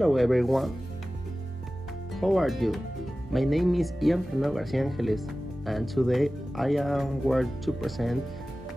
Hello everyone. How are you? My name is Ian Fernando Garcia Angeles, and today I am here to present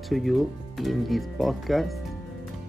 to you in this podcast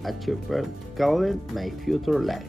a chapter called My Future Life,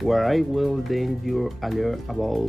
where I will then you a alert about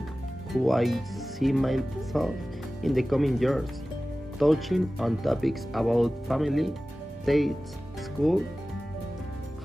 who I see myself in the coming years, touching on topics about family, dates, school,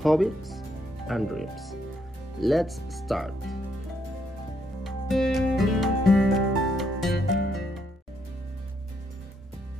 hobbies, and dreams. Let's start.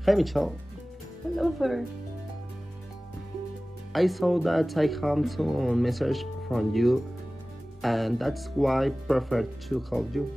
Hi Michelle, Hello, Fer. I saw that I have some message from you and that's why I prefer to call you.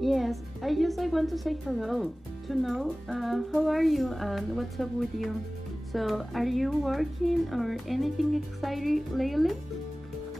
Yes, I just I want to say hello to know uh, how are you and what's up with you. So, are you working or anything exciting lately?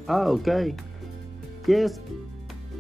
Ah, okay. Yes,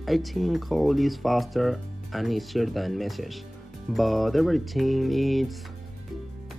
I think call is faster and easier than message, but everything is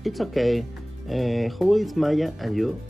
it's okay. Uh, how is Maya and you?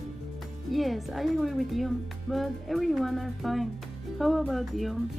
Yes, I agree with you, but everyone are fine. How about you?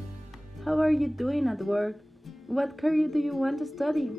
How are you doing at work? What career do you want to study?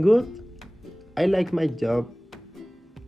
Good. I like my job,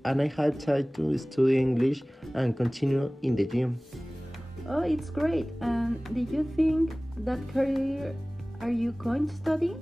and I have time to study English and continue in the gym. Oh, it's great. And did you think that career are you going to study?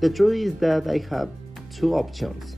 The truth is that I have two options.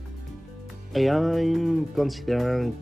I am considering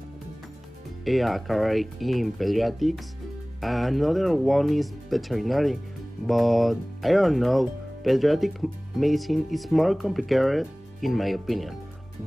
a career in pediatrics, another one is veterinary, but I don't know. Pediatric medicine is more complicated, in my opinion,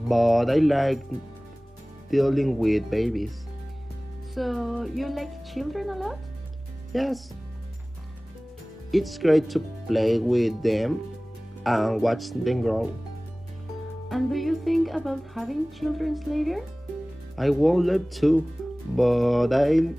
but I like dealing with babies. So, you like children a lot? Yes, it's great to play with them and watch them grow. And do you think about having children later? I would love to, but I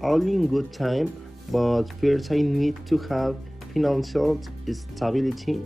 only in good time. But first, I need to have financial stability,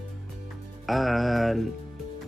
and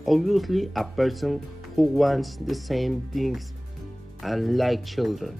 obviously, a person who wants the same things and like children.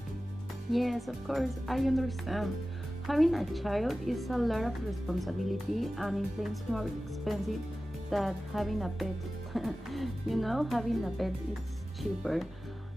Yes, of course, I understand. Having a child is a lot of responsibility and it is more expensive than having a pet. you know, having a pet is cheaper.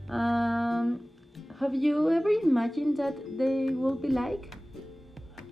Um, have you ever imagined that they will be like?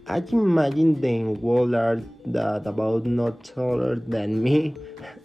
I can imagine them are that about not taller than me.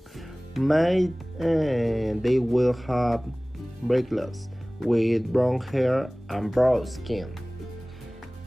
Might uh, they will have breakless with brown hair and brown skin.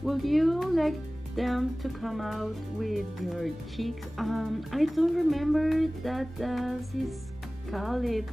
Would you like them to come out with your cheeks? Um, I don't remember that uh, is called.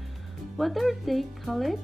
What are they called?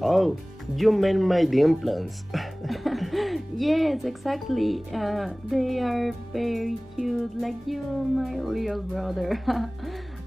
Oh, you mean my implants. yes, exactly. Uh, they are very cute, like you, my little brother.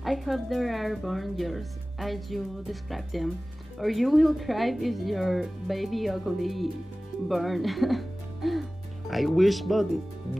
I hope they are born yours, as you described them, or you will cry if your baby ugly born. I wish, but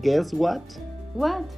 guess what? what?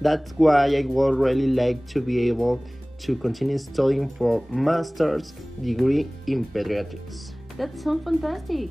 That's why I would really like to be able to continue studying for master's degree in pediatrics. That sounds fantastic.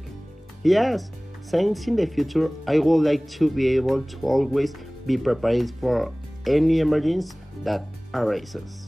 Yes, since in the future I would like to be able to always be prepared for any emergency that arises.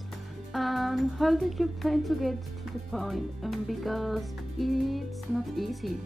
And how did you plan to get to the point? Um, because it's not easy.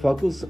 Focus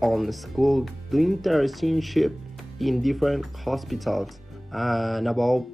on school, do internship in different hospitals, and about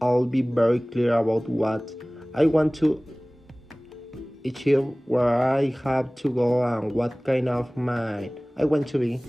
I'll be very clear about what I want to achieve, where I have to go, and what kind of man I want to be.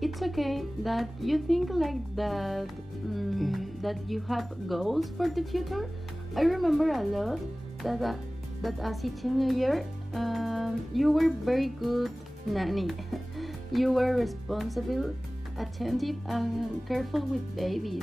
It's okay that you think like that mm, that you have goals for the future. I remember a lot that uh, that as a teenager um, you were very good nanny. you were responsible, attentive, and careful with babies.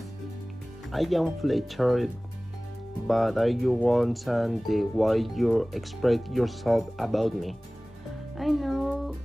I am flattered, but are you want and the way you express yourself about me? I know.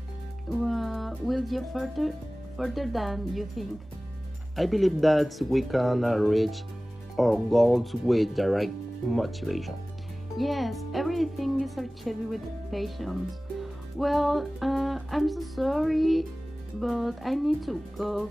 Uh, will you further further than you think? I believe that we can uh, reach our goals with direct motivation. Yes, everything is achieved with patience. Well, uh, I'm so sorry, but I need to go.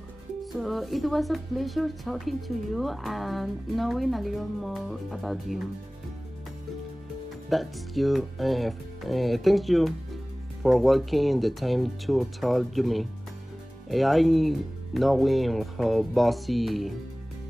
So it was a pleasure talking to you and knowing a little more about you. That's you. Uh, uh, thank you for walking the time to tell you me. I knowing how bossy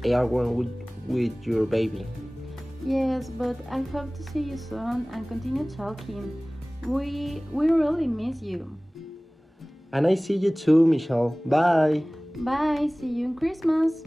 I are with, with your baby. Yes, but I hope to see you soon and continue talking. We we really miss you. And I see you too, Michelle. Bye. Bye. See you in Christmas.